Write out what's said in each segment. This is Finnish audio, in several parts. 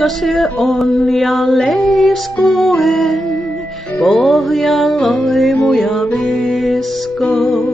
Pakkasyö on ja leiskuen, pohjan loimu ja visko.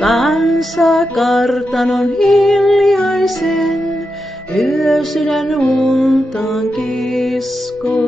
Kansa kartanon hiljaisen, yösydän untaan kisko.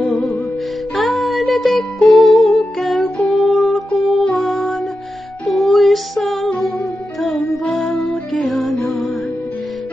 Äänet ikkuu käy kulkuaan, puissa lunta on valkeanaan.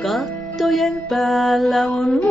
Kattojen päällä on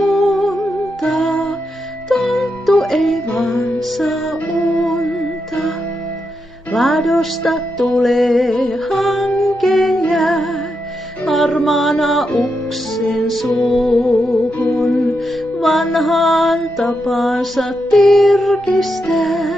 Ladosta tulee hanken jää, harmaana uksen suuhun. Vanhaan tapansa tirkistää,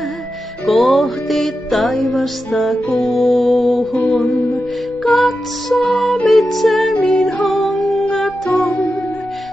kohti taivasta kuuhun. Katsoo mitsemmin hongaton,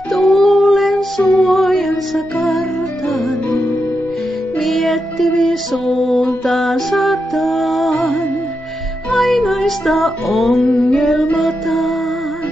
tuulen suojansa kartanon. Miettivi suuntaan sataan, ainaista ongelmataan.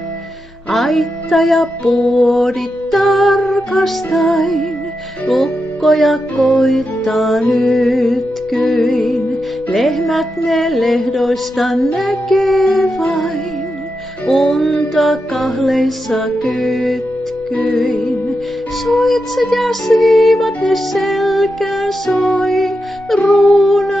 Aittaja puodit tarkastain, lukkoja koittaa nytkyin. Lehmät ne lehdoista näkee vain, unta kahleissa kytkyin. Suitset ja siivat ne selkään soi, ruunani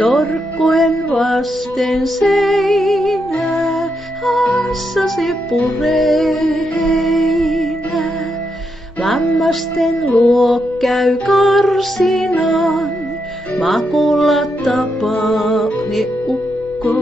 Torkkuen vasten seinää, haassasi puree heinää. Lammasten luo käy karsinaan, makulla tapaani ukko.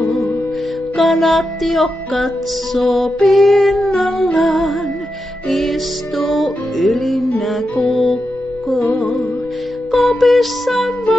Kanat jo katsoo pinnallaan, istuu ylinnä kukko. Kopissa vahti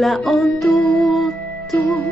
kyllä on tuttu.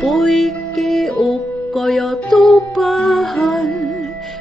Puikki ukko jo tupahan,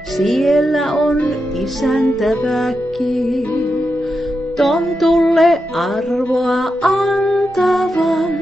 siellä on isäntäväki. Tontulle arvoa antavan,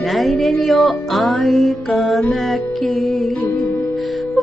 näiden jo aika näki.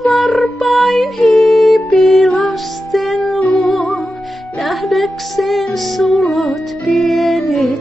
Varpain hiipi lasten luo, nähdäkseen sulot pienet.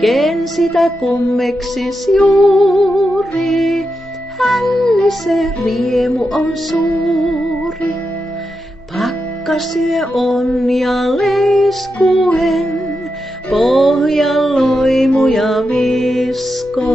Ken sitä kummeksis juuri, hälle se riemu on suuri. Pakkasie on ja leiskuen, pohjan loimu ja visko.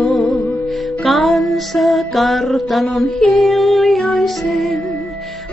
Kansa kartanon hiljaisen,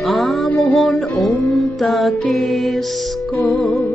aamuhun unta kisko.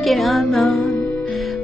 Valkeanaan.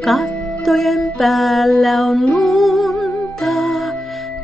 Kattojen päällä on lunta,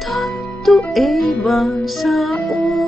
tonttu ei vaan saa unta.